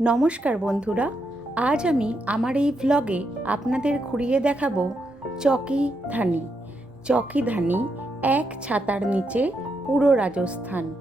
নমস্কার বন্ধুরা, আজ আমি আমার এই ভ্লগে আপনাদের ঘুরিয়ে দেখাবো চকি ধানি। চকি ধানি এক ছাতার নিচে পুরো রাজস্থান।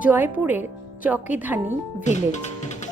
জয়পুরের চকিধানি ভিলেজ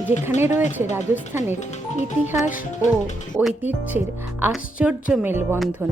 যেখানে রয়েছে রাজস্থানের ইতিহাস ও ঐতিহ্যের আশ্চর্য মেলবন্ধন।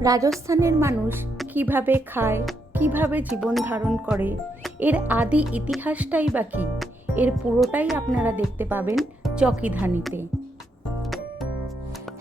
রাজস্থানের মানুষ কীভাবে খায়, কীভাবে জীবন ধারণ করে, এর আদি ইতিহাসটাই বা কী? এর পুরোটাই আপনারা দেখতে পাবেন চকিধানিতে।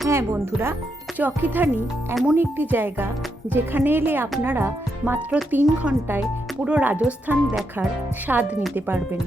হ্যাঁ বন্ধুরা, চকিধানি এমন একটি জায়গা যেখানে এলে আপনারা মাত্র তিন ঘন্টায় পুরো রাজস্থান দেখার স্বাদ নিতে পারবেন।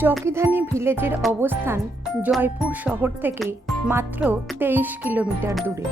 চকিধানি ভিলেজের অবস্থান জয়পুর শহর থেকে মাত্র তেইশ কিলোমিটার দূরে।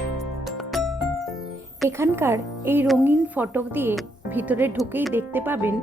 এখানকার এই রঙিন ফটক দিয়ে ভিতরে ঢুকেই দেখতে পাবেন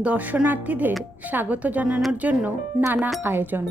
দর্শনার্থীদের স্বাগত জানানোর জন্য নানা আয়োজন।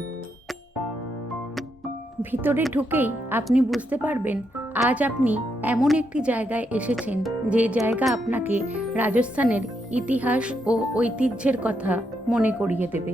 ভিতরে ঢুকেই আপনি বুঝতে পারবেন, আজ আপনি এমন একটি জায়গায় এসেছেন যে জায়গা আপনাকে রাজস্থানের ইতিহাস ও ঐতিহ্যের কথা মনে করিয়ে দেবে।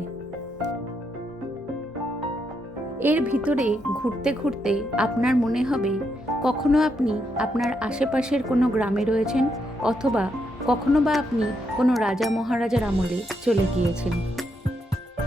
এর ভিতরে ঘুরতে ঘুরতে আপনার মনে হবে, কখনো আপনি আপনার আশেপাশের কোনো গ্রামে রয়েছেন অথবা কখনো বা আপনি কোনো রাজা মহারাজার আমলে চলে গিয়েছেন।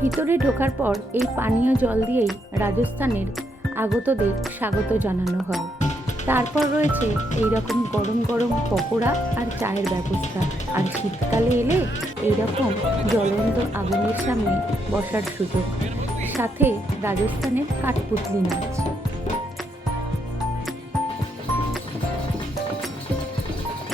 ভিতরে ঢোকার পর এই পানীয় জল দিয়েই রাজস্থানের আগতদের স্বাগত জানানো হয়। তারপর রয়েছে এই রকম গরম গরম পকোড়া আর চায়ের ব্যবস্থা। আর শীতকালে এলে এই রকম জ্বলন্ত আগুনের সামনে বসার সুযোগ। সাথে রাজস্থানের কাঠপুতলি নাচ।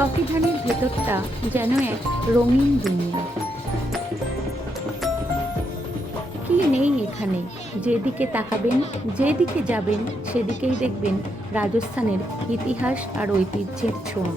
চকিধানির ভেতরটা যেন এক রঙিন দুনিয়া কি নেই এখানে? যেদিকে তাকাবেন, যেদিকে যাবেন, সেদিকেই দেখবেন রাজস্থানের ইতিহাস আর ঐতিহ্যের ছোঁয়া।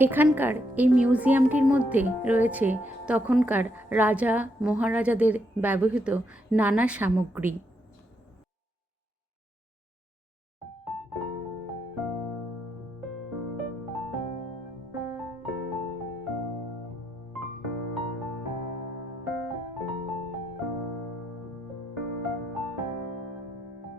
এখানকার এই মিউজিয়ামটির মধ্যে রয়েছে তখনকার রাজা মহারাজাদের ব্যবহৃত নানা সামগ্রী।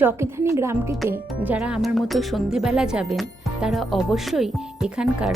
চকিধানি গ্রামটিতে যারা আমার মতো সন্ধেবেলা যাবেন, তারা অবশ্যই এখানকার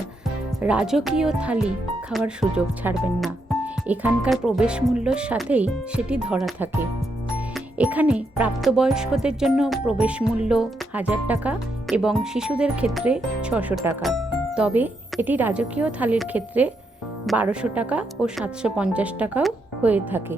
রাজকীয় থালি খাওয়ার সুযোগ ছাড়বেন না। এখানকার প্রবেশ মূল্যর সাথেই সেটি ধরা থাকে। এখানে প্রাপ্তবয়স্কদের জন্য প্রবেশ মূল্য হাজার টাকা এবং শিশুদের ক্ষেত্রে ছশো টাকা। তবে এটি রাজকীয় থালির ক্ষেত্রে বারোশো টাকা ও সাতশো পঞ্চাশ টাকাও হয়ে থাকে।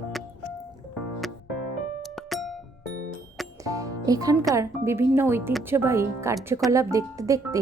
এখানকার বিভিন্ন ঐতিহ্যবাহী কার্যকলাপ দেখতে দেখতে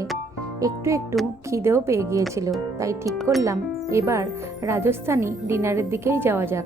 একটু একটু খিদেও পেয়ে গিয়েছিল। তাই ঠিক করলাম, এবার রাজস্থানী ডিনারের দিকেই যাওয়া যাক।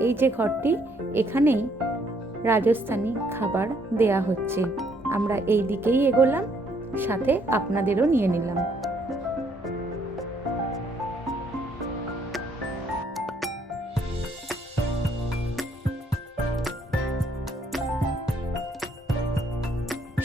এই যে ঘরটি, এখানেই রাজস্থানি খাবার দেয়া হচ্ছে। আমরা এই দিকেই এগোলাম, সাথে আপনাদেরও নিয়ে নিলাম।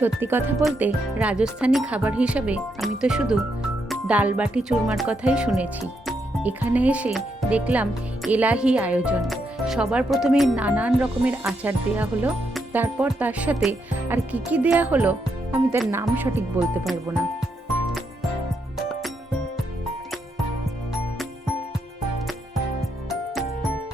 সত্যি কথা বলতে রাজস্থানি খাবার হিসাবে আমি তো শুধু ডাল বাটি চুরমার কথাই শুনেছি। এখানে এসে দেখলাম এলাহি আয়োজন। সবার প্রথমে নানান রকমের আচার দেয়া হলো, তারপর তার সাথে আর কি কি দেয়া হলো আমি তার নাম সঠিক বলতে পারব না।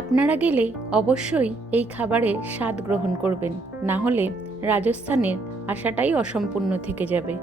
আপনারা গেলে অবশ্যই এই খাবারের স্বাদ গ্রহণ করবেন, না হলে রাজস্থানের আশাটাই অসম্পূর্ণ থেকে যাবে।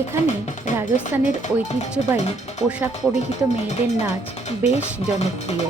এখানে রাজস্থানের ঐতিহ্যবাহী পোশাক পরিহিত মেয়েদের নাচ বেশ জনপ্রিয়।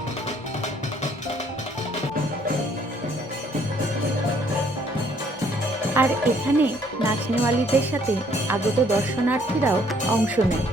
আর এখানে নাচনেওয়ালিদের সাথে আগত দর্শনার্থীরাও অংশ নেয়।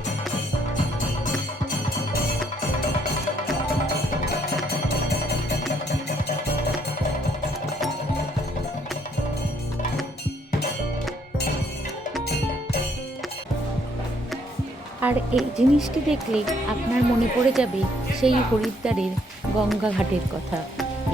আর এই জিনিসটি দেখলে আপনার মনে পড়ে যাবে সেই হরিদ্বারের গঙ্গা ঘাটের কথা।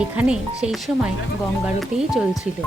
এখানে সেই সময় গঙ্গারতেই চলছিল।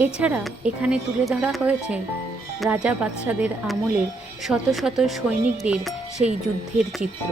এছাড়া এখানে তুলে ধরা হয়েছে রাজা বাদশাদের আমলের শত শত সৈনিকদের সেই যুদ্ধের চিত্র।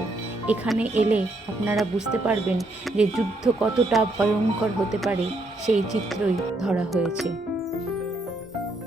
এখানে এলে আপনারা বুঝতে পারবেন যে যুদ্ধ কতটা ভয়ঙ্কর হতে পারে, সেই চিত্রই ধরা হয়েছে।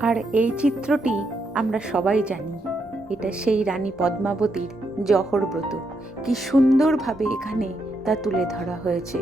আর এই চিত্রটি আমরা সবাই জানি, এটা সেই রানী পদ্মাবতীর জহর ব্রত। কি সুন্দরভাবে এখানে তা তুলে ধরা হয়েছে।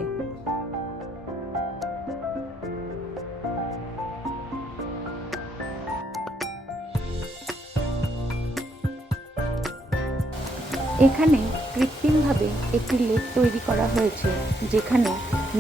এখানে কৃত্রিমভাবে একটি লেক তৈরি করা হয়েছে, যেখানে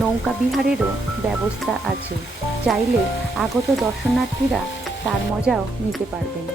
নৌকা বিহারেরও ব্যবস্থা আছে। চাইলে আগত দর্শনার্থীরা তার মজাও নিতে পারবেন।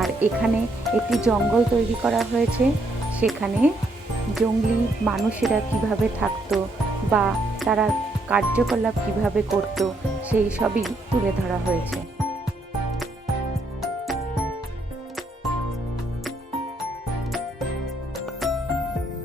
আর এখানে একটি জঙ্গল তৈরি করা হয়েছে, সেখানে জঙ্গলি মানুষেরা কীভাবে থাকতো বা তারা কার্যকলাপ কীভাবে করত, সেই সবই তুলে ধরা হয়েছে।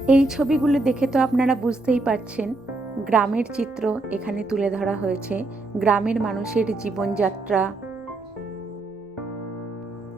এই ছবিগুলো দেখে তো আপনারা বুঝতেই পারছেন, গ্রামের চিত্র এখানে তুলে ধরা হয়েছে, গ্রামের মানুষের জীবনযাত্রা,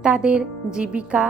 তাদের জীবিকা,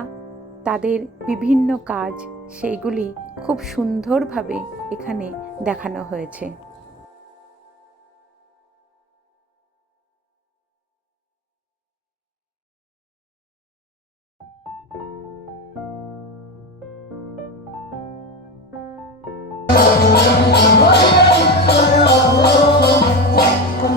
তাদের বিভিন্ন কাজ, সেইগুলি খুব সুন্দরভাবে এখানে দেখানো হয়েছে।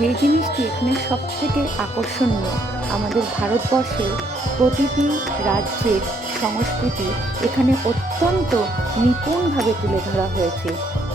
যে জিনিসটি এখানে সবথেকে আকর্ষণীয় আমাদের ভারতবর্ষের প্রতিটি রাজ্যের সংস্কৃতি এখানে অত্যন্ত নিপুণভাবে তুলে ধরা হয়েছে।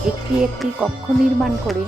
একটি একটি কক্ষ নির্মাণ করে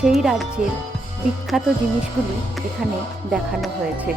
সেই রাজ্যের বিখ্যাত জিনিসগুলি এখানে দেখানো হয়েছে।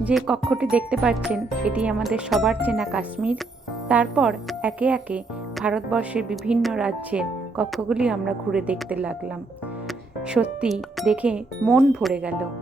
যে কক্ষটি দেখতে পাচ্ছেন, এটি আমাদের সবার চেনা কাশ্মীর। তারপর একে একে ভারতবর্ষের বিভিন্ন রাজ্যের কক্ষগুলি আমরা ঘুরে দেখতে লাগলাম। সত্যি দেখে মন ভরে গেল।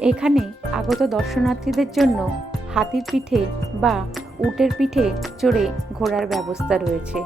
এখানে আগত দর্শনার্থীদের জন্য হাতির পিঠে বা উটের পিঠে চড়ে ঘোরার ব্যবস্থা রয়েছে।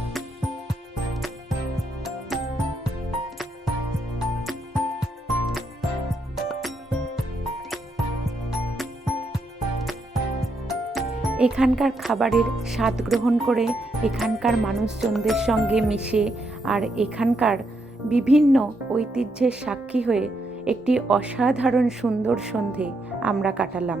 এখানকার খাবারের স্বাদ গ্রহণ করে এখানকার মানুষজনদের সঙ্গে মিশে আর এখানকার বিভিন্ন ঐতিহ্যের সাক্ষী হয়ে একটি অসাধারণ সুন্দর সন্ধে আমরা কাটালাম।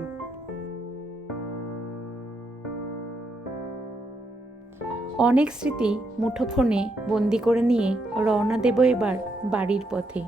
অনেক স্মৃতি মুঠোফোনে বন্দি করে নিয়ে রওনা দেব এবার বাড়ির পথে।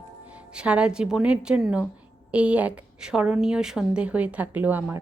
সারা জীবনের জন্য এই এক স্মরণীয় সন্ধে হয়ে থাকল আমার।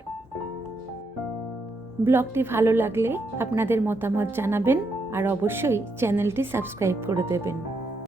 ব্লগটি ভালো লাগলে আপনাদের মতামত জানাবেন আর অবশ্যই চ্যানেলটি সাবস্ক্রাইব করে দেবেন।